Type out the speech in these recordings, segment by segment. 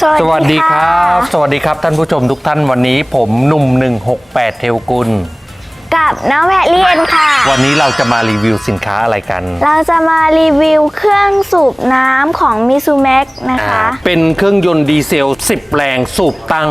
สวัสสวัสดีครัะบสวัสดีครับท่านผู้ชมทุกท่านวันนี้ผมหนุ่ม 168 เทวกุล กับน้องแพรเลียนค่ะ วันนี้เราจะมารีวิวสินค้าอะไรกัน เราจะมารีวิวเครื่องสูบน้ำของมิซูแม็กนะคะอ่าเป็นเครื่องยนต์ดีเซล 10 แรงสูบตั้ง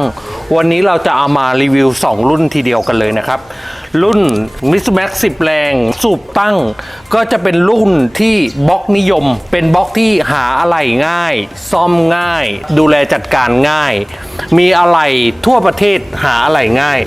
วันนี้เราจะเอามารีวิว 2 รุ่นทีเดียวกันเลยนะครับ รุ่น m i s m a x 10 แรงสูบตั้ง ก็จะเป็นรุ่นที่บล็อกนิยม เป็นบล็อกที่หาอะไหล่ง่าย ซ่อมง่าย ดูแลจัดการง่าย มีอะไหล่ทั่วประเทศหาอะไหล่ง่าย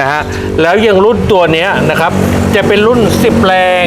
นะฮะแล้วยังรุ่นตัวนี้นะครับ จะเป็นรุ่น 10 แรง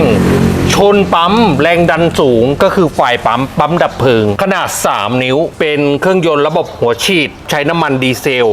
ชนปั๊มแรงดันสูงก็คือฝ่ายปั๊ม ปั๊มดับเพลิง ขนาด 3 นิ้วเป็นเครื่องยนต์ระบบหัวฉีด ใช้น้ำมันดีเซล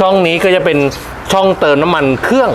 ช่องนี้ก็จะเป็น ช่องเติมน้ำมันเครื่อง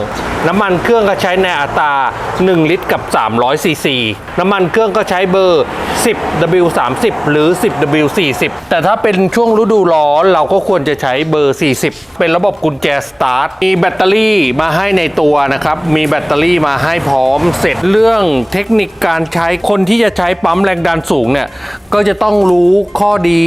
น้ำมันเครื่องก็ใช้ในอัตรา 1 ลิตรกับ 300ซีซีน้ำมันเครื่องก็ใช้เบอร์ 10 W30 หรือ 10 W40 แต่ถ้าเป็นช่วงฤดูร้อนเราก็ควรจะใช้เบอร์ 40 เป็นระบบกุญแจสตาร์ท มีแบตเตอรี่มาให้ในตัวนะครับ มีแบตเตอรี่มาให้พร้อมเสร็จเรื่องเทคนิคการใช้คนที่จะใช้ปั๊มแรงดันสูงเนี่ยก็จะต้องรู้ข้อดี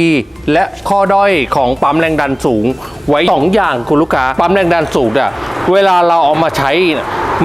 และข้อด้อยของปั๊มแรงดันสูง ไว้สองอย่างคุณลูกค้าปั๊มแรงดันสูงเนี่ยเวลาเราเอามาใช้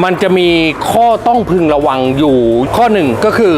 มันจะมีข้อต้องพึงระวังอยู่ข้อหนึ่งก็คือ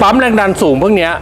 ปั๊มแรงดันสูงพวกเนี้ย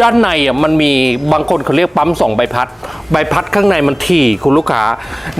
ด้านในอะมันมีบางคนเขาเรียกปั๊มสองใบพัดใบพัดข้างในมันถี่คุณลูกค้า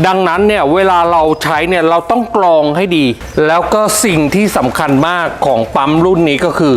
ดังนั้นเนี่ยเวลาเราใช้เนี่ยเราต้องกรองให้ดี แล้วก็สิ่งที่สำคัญมากของปั๊มรุ่นนี้ก็คือ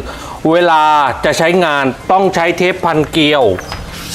เวลาจะใช้งานต้องใช้เทปพันเกลียว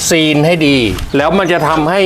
ซีนให้ดี แล้วมันจะทำให้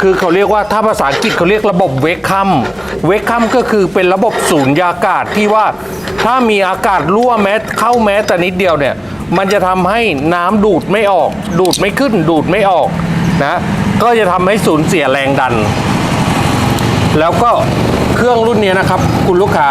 คือเขาเรียกว่าถ้าภาษาอังกฤษเขาเรียกระบบเวกคัมเวกคัมก็คือเป็นระบบสูญญากาศที่ว่าถ้ามีอากาศรั่วแม้เข้าแม้แต่นิดเดียวเนี่ย มันจะทำให้น้ำดูดไม่ออก ดูดไม่ขึ้น ดูดไม่ออกนะก็จะทำให้สูญเสียแรงดัน แล้วก็เครื่องรุ่นนี้นะครับ คุณลูกค้า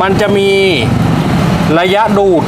มันจะมีระยะดูด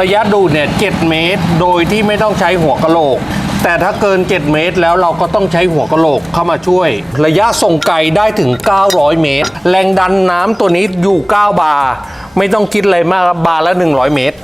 ระยะดูดเนี่ย7เมตร โดยที่ไม่ต้องใช้หัวกะโหลก แต่ถ้าเกิน 7 เมตรแล้วเราก็ต้องใช้หัวกะโหลกเข้ามาช่วย ระยะส่งไกลได้ถึง 900 เมตร แรงดันน้ำตัวนี้อยู่ 9 บาร์ไม่ต้องคิดอะไรมากครับบาร์ละ 100 เมตร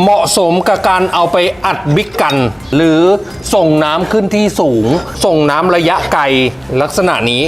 เหมาะสมกับการเอาไปอัดบิ๊กกัน หรือส่งน้ำขึ้นที่สูง ส่งน้ำระยะไกลลักษณะนี้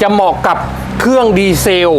จะเหมาะกับเครื่องดีเซล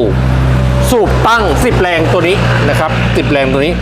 สูบตั้ง 10 แรงตัวนี้นะครับ 10 แรงตัวนี้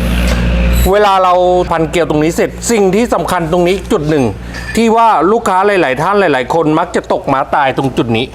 เวลาเราพันเกลียวตรงนี้เสร็จสิ่งที่สำคัญตรงนี้จุดหนึ่ง ที่ว่าลูกค้าหลาย ๆ ท่านหลาย ๆ คนมักจะตกหมาตายตรงจุดนี้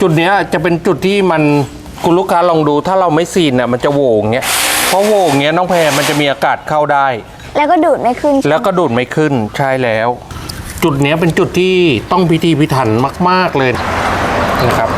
จุดเนี้ยจะเป็นจุดที่มันคุณลูกค้าลองดูถ้าเราไม่ซีนน่ะมันจะโหวงเงี้ยเพราะโหวงเงี้ยน้องแพรมันจะมีอากาศเข้าได้ แล้วก็ดูดไม่ขึ้น แล้วก็ดูดไม่ขึ้นใช่แล้ว จุดเนี้ยเป็นจุดที่ต้องพิธีพิถันมาก ๆ เลยนะครับ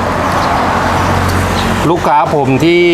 ลูกค้าผมที่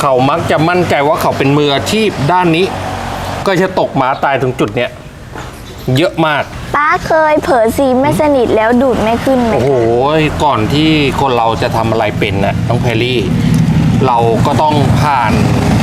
เขามักจะมั่นใจว่าเขาเป็นมืออาชีพด้านนี้ ก็จะตกหมาตายตรงจุดเนี้ยเยอะมาก ป้าเคยเผลอซีนไม่สนิทแล้วดูดไม่ขึ้นไหมโอ้โห ก่อนที่คนเราจะทำอะไรเป็นนะน้องแพรรี่ เราก็ต้องผ่าน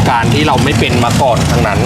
การที่เราไม่เป็นมาก่อนทั้งนั้น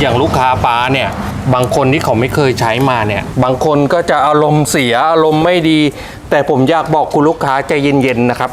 อย่างลูกค้าป้าเนี่ย บางคนที่เขาไม่เคยใช้มาเนี่ย บางคนก็จะอารมณ์เสียอารมณ์ไม่ดี แต่ผมอยากบอกคุณลูกค้าใจเย็นๆนะครับ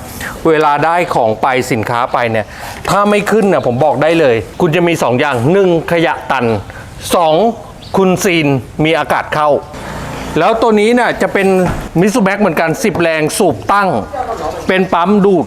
เวลาได้ของไปสินค้าไปเนี่ย ถ้าไม่ขึ้นน่ะผมบอกได้เลย คุณจะมีสองอย่างหนึ่งขยะตันสองคุณซีนมีอากาศเข้า แล้วตัวนี้เนี่ยจะเป็นมิสูแบ็กเหมือนกัน 10 แรงสูบตั้ง เป็นปั๊มดูด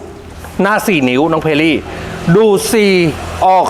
หน้า 4 นิ้วน้องเพลลี่ ดูด 4 ออก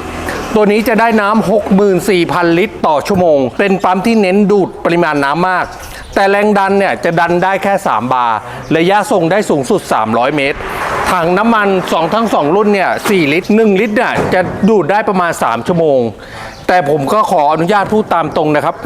4ตัวนี้จะได้น้ำ 64,000 ลิตรต่อชั่วโมง เป็นปั๊มที่เน้นดูดปริมาณน้ำมาก แต่แรงดันเนี่ยจะดันได้แค่ 3 บาร์ระยะส่งได้สูงสุด 300 เมตร ถังน้ำมัน 2 ทั้ง 2 รุ่นเนี่ย 4 ลิตร 1 ลิตรเนี่ยจะดูดได้ประมาณ 3 ชั่วโมง แต่ผมก็ขออนุญาตพูดตามตรงนะครับ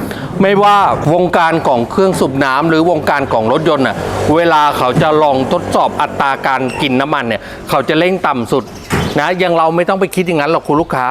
ไม่ว่าวงการของเครื่องสูบน้ำหรือวงการของรถยนต์น่ะเวลาเขาจะลองทดสอบอัตราการกินน้ำมันเนี่ยเขาจะเร่งต่ำสุดนะยังเราไม่ต้องไปคิดอย่างนั้นหรอกคุณลูกค้า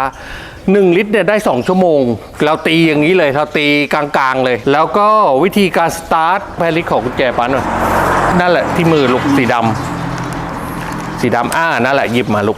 1 ลิตรเนี่ยได้ 2 ชั่วโมง เราตีอย่างนี้เลยเราตีกลางๆเลย แล้วก็วิธีการสตาร์ทแพลิกของกุญแจปันน่ะนั่นแหละที่มือลูกสีดำสีดำอ่านั่นแหละหยิบมาลูก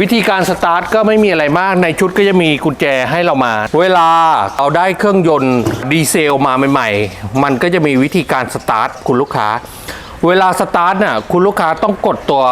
วิธีการสตาร์ทก็ไม่มีอะไรมากในชุดก็จะมีกุญแจให้เรามา เวลาเอาได้เครื่องยนต์ดีเซลมาใหม่ๆ มันก็จะมีวิธีการสตาร์ทคุณลูกค้า เวลาสตาร์ทน่ะคุณลูกค้าต้องกดตัว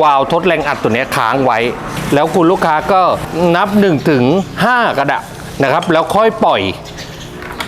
วาล์วทดแรงอัดตัวนี้ค้างไว้ แล้วคุณลูกค้าก็นับ1ถึง5กระดะนะครับ แล้วค่อยปล่อย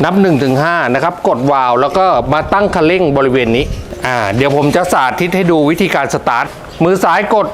นับ1นถึงหนะครับ กดวาล์วแล้วก็มาตั้งคันเร่งบริเวณนี้อ่าเดี๋ยวผมจะสาธิตให้ดูวิธีการสตาร์ทมือซ้ายกด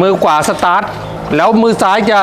มือขวาสตาร์ทแล้วมือซ้ายจะ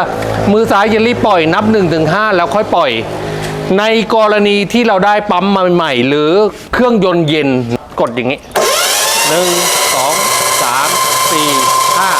มือซ้ายจะรีบปล่อยนับ1นถึงหแล้วค่อยปล่อย ในกรณีที่เราได้ปั๊มมาใหม่ๆหรือเครื่องยนต์เย็นกดอย่างนี้หนึ่งสอง สี่ห้า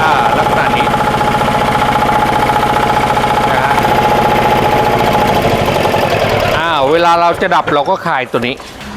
อ่าลักษณะนี้นะฮะอ่าเวลาเราจะดับเราก็คลายตัวนี้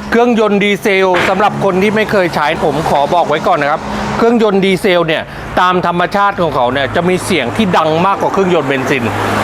เครื่องยนต์ดีเซลสำหรับคนที่ไม่เคยใช้ผมขอบอกไว้ก่อนนะครับ เครื่องยนต์ดีเซลเนี่ยตามธรรมชาติของเขาเนี่ยจะมีเสียงที่ดังมากกว่าเครื่องยนต์เบนซิน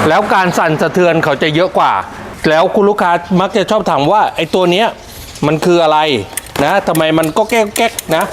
แล้วการสั่นสะเทือนเขาจะเยอะกว่า แล้วคุณลูกค้ามักจะชอบถามว่าไอ้ตัวเนี้ยมันคืออะไรนะทำไมมันก็แก๊กแก๊กนะ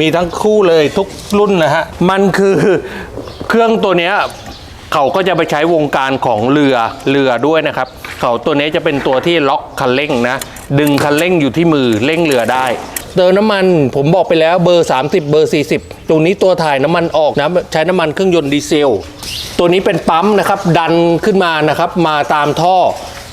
มีทั้งคู่เลยทุกรุ่นนะฮะมันคือเครื่องตัวเนี้ยเขาก็จะไปใช้วงการของเรือเรือด้วยนะครับ เขาตัวนี้จะเป็นตัวที่ล็อกคันเร่งนะ ดึงคันเร่งอยู่ที่มือเร่งเรือได้ เติมน้ำมันผมบอกไปแล้วเบอร์ 30 เบอร์ 40 ตรงนี้ตัวถ่ายน้ำมันออกนะใช้น้ำมันเครื่องยนต์ดีเซล ตัวนี้เป็นปั๊มนะครับ ดันขึ้นมานะครับ มาตามท่อ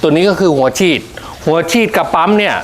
ตัวนี้ก็คือหัวฉีด หัวฉีดกับปั๊มเนี่ย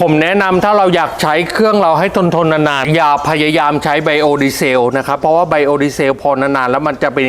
ผมแนะนำถ้าเราอยากใช้เครื่องเราให้ทนทนนานๆอย่าพยายามใช้ไบโอดีเซลนะครับ เพราะว่าไบโอดีเซลพอนานๆแล้วมันจะเป็น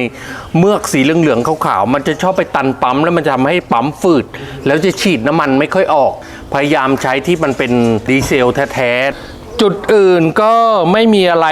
เมือกสีเหลืองๆขาวๆมันจะชอบไปตันปั๊มแล้วมันจะทำให้ปั๊มฝืด แล้วจะฉีดน้ำมันไม่ค่อยออก พยายามใช้ที่มันเป็นดีเซลแท้ๆจุดอื่นก็ไม่มีอะไร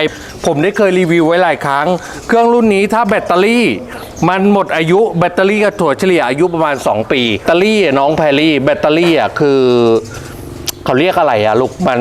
ผมได้เคยรีวิวไว้หลายครั้ง เครื่องรุ่นนี้ถ้าแบตเตอรี่ มันหมดอายุแบตเตอรี่ก็ถั่วเฉลี่ยอายุประมาณ 2 ปี แบตเตอรี่น้องแพรรี่ แบตเตอรี่อะคือ เขาเรียกอะไรอะลูกมัน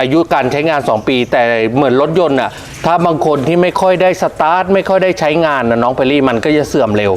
อายุการใช้งาน 2 ปี แต่เหมือนรถยนต์อะถ้าบางคนที่ไม่ค่อยได้สตาร์ทไม่ค่อยได้ใช้งานนะน้องเปรี่มันก็จะเสื่อมเร็ว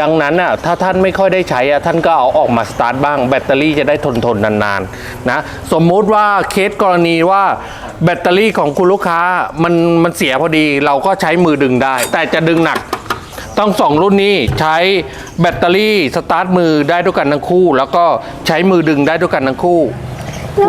ดังนั้นอะถ้าท่านไม่ค่อยได้ใช้อะท่านก็เอาออกมาสตาร์ทบ้าง แบตเตอรี่จะได้ทนทนนานๆนะสมมุติว่าเคสกรณีว่าแบตเตอรี่ของคุณลูกค้ามันมันเสียพอดีเราก็ใช้มือดึงได้ แต่จะดึงหนักต้องสองรุ่นนี้ใช้แบตเตอรี่สตาร์ทมือได้ด้วยกันทั้งคู่ แล้วก็ใช้มือดึงได้ด้วยกันทั้งคู่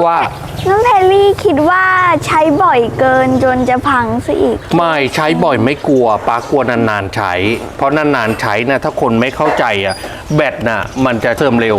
ว่าน้องแพรรี่คิดว่าใช้บ่อยเกินจนจะพังซะอีก ไม่ใช้บ่อยไม่กลัวปากลัวนานๆใช้ เพราะนานๆใช้นะถ้าคนไม่เข้าใจอะแบตน่ะมันจะเสื่อมเร็ว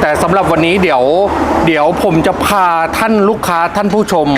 แต่สำหรับวันนี้เดี๋ยว เดี๋ยวผมจะพาท่านลูกค้าท่านผู้ชม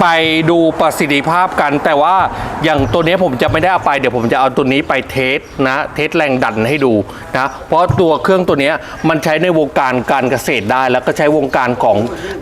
ไปดูประสิทธิภาพกัน แต่ว่า อย่างตัวนี้ผมจะไม่ได้เอาไปเดี๋ยวผมจะเอาตัวนี้ไปเทสนะเทสแรงดันให้ดูนะเพราะตัวเครื่องตัวนี้มันใช้ในวงการการเกษตรได้ แล้วก็ใช้วงการของ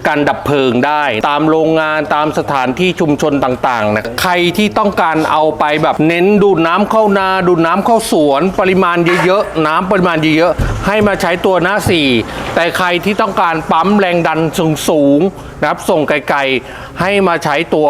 การดับเพลิงได้ ตามโรงงานตามสถานที่ชุมชนต่างๆนะใครที่ต้องการเอาไปแบบเน้นดูดน้ำเข้านาดูดน้ำเข้าสวนปริมาณเยอะๆน้ำปริมาณเยอะๆให้มาใช้ตัวหน้าสี่แต่ใครที่ต้องการปั๊มแรงดันสูงๆนะครับส่งไกลๆให้มาใช้ตัว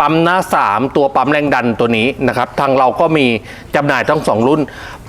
ปั๊มหน้า 3 ตัวปั๊มแรงดันตัวนี้นะครับทางเราก็มีจำหน่ายทั้งสองรุ่น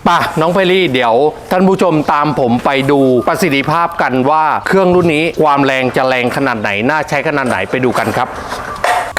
ป่ะน้องเพลี่เดี๋ยว ท่านผู้ชมตามผมไปดูประสิทธิภาพกันว่าเครื่องรุ่นนี้ความแรงจะแรงขนาดไหน น่าใช้ขนาดไหนไปดูกันครับ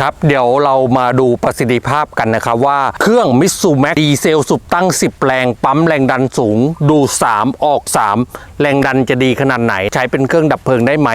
ครับ เดี๋ยวเรามาดูประสิทธิภาพกันนะครับว่าเครื่องมิตซูแม็กดีเซลสุบตั้ง 10 แรง ปั๊มแรงดันสูง ดู 3 ออก 3 แรงดันจะดีขนาดไหน ใช้เป็นเครื่องดับเพลิงได้ไหม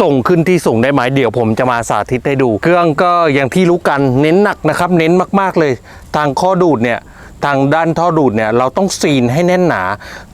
ส่งขึ้นที่สูงได้ไหม เดี๋ยวผมจะมาสาธิตให้ดู เครื่องก็อย่างที่รู้กันเน้นหนักนะครับ เน้นมากๆเลย ทางข้อดูดเนี่ย ทางด้านท่อดูดเนี่ยเราต้องซีนให้แน่นหนา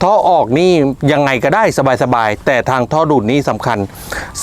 ท่อออกนี่ยังไงก็ได้สบายๆ แต่ทางท่อดูดนี่สำคัญ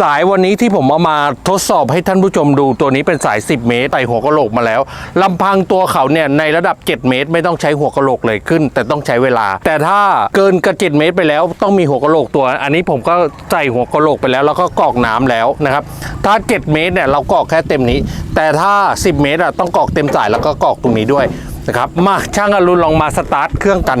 สายวันนี้ที่ผมเอามาทดสอบให้ท่านผู้ชมดูตัวนี้เป็นสาย 10 เมตรใส่หัวกะโหลกมาแล้วลำพังตัวเขาเนี่ยในระดับ 7 เมตร ไม่ต้องใช้หัวกะโหลกเลยขึ้น แต่ต้องใช้เวลา แต่ถ้าเกินกับ7เมตรไปแล้วต้องมีหัวกะโหลกตัว อันนี้ผมก็ใส่หัวกะโหลกไปแล้วแล้วก็กรอกน้ำแล้วนะครับถ้า 7 เมตรเนี่ยเรากอกแค่เต็มนี้ แต่ถ้า 10 เมตรอะต้องกรอกเต็มสายแล้วก็กรอกตรงนี้ด้วย นะครับมาช่างอรุณลองมาสตาร์ทเครื่องกัน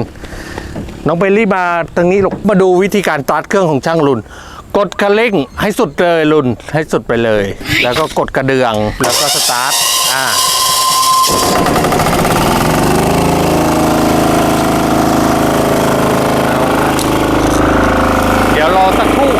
น้องเบลลี่มาทางนี้ลูกมาดูวิธีการสตาร์ทเครื่องของช่างรุนกดคันเร่งให้สุดเลยรุนให้สุดไปเลย แล้วก็กดกระเดื่องแล้วก็สตาร์ทอ่าเดี๋ยวรอสักครู่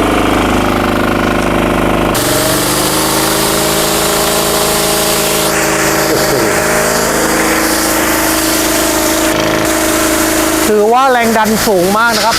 ถือว่าแรงดันสูงมากนะครับ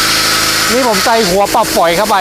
นี่ผมใจหัวปรับปล่อยเข้าไป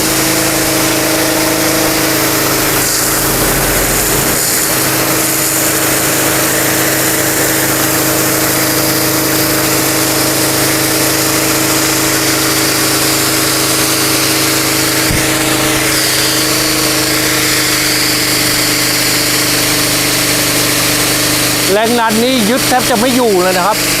แรงดันนี้ยึดแทบจะไม่อยู่เลยนะครับ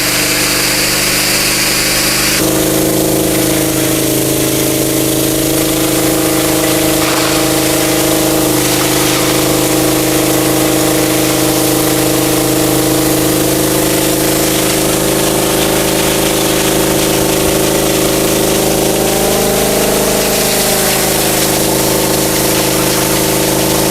Thank you.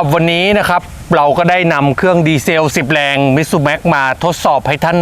หรับวันนี้นะครับ เราก็ได้นำเครื่องดีเซล 10 แรงมิสูแม็กมาทดสอบให้ท่าน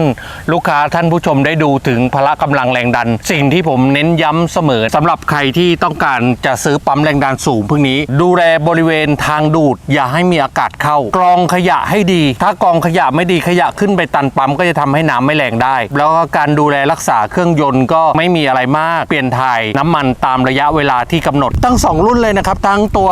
ลูกค้าท่านผู้ชมได้ดูถึงพละกำลังแรงดัน สิ่งที่ผมเน้นย้ำเสมอสำหรับใครที่ต้องการจะซื้อปั๊มแรงดันสูงพวกนี้ ดูแลบริเวณทางดูด อย่าให้มีอากาศเข้ากรองขยะให้ดี ถ้ากรองขยะไม่ดีขยะขึ้นไปตันปั๊มก็จะทำให้น้ำไม่แรงได้ แล้วก็การดูแลรักษาเครื่องยนต์ก็ไม่มีอะไรมากเปลี่ยนถ่ายน้ำมันตามระยะเวลาที่กำหนด ทั้งสองรุ่นเลยนะครับทั้งตัว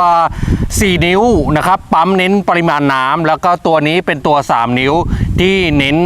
4 นิ้วนะครับปั๊มเน้นปริมาณน้ำแล้วก็ตัวนี้เป็นตัว 3 นิ้วที่เน้น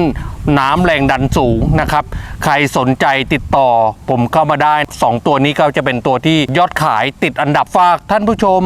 น้ำแรงดันสูงนะครับ ใครสนใจติดต่อผมเข้ามาได้ 2 ตัวนี้ก็จะเป็นตัวที่ยอดขายติดอันดับฝากท่านผู้ชม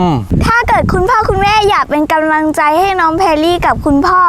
ถ้าเกิดคุณพ่อคุณแม่อยากเป็นกำลังใจให้น้องแพรรี่กับคุณพ่อ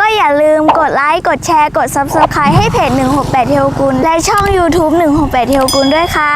ก็อย่าลืมกดไลค์ กดแชร์ กด Subscribe ให้เพจ 168 เทวกุล และช่อง YouTube 168 เทวกุลด้วยค่ะ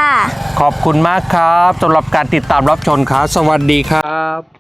ขอบคุณมากครับสำหรับการติดตามรับชมครับ สวัสดีครับ